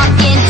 walking.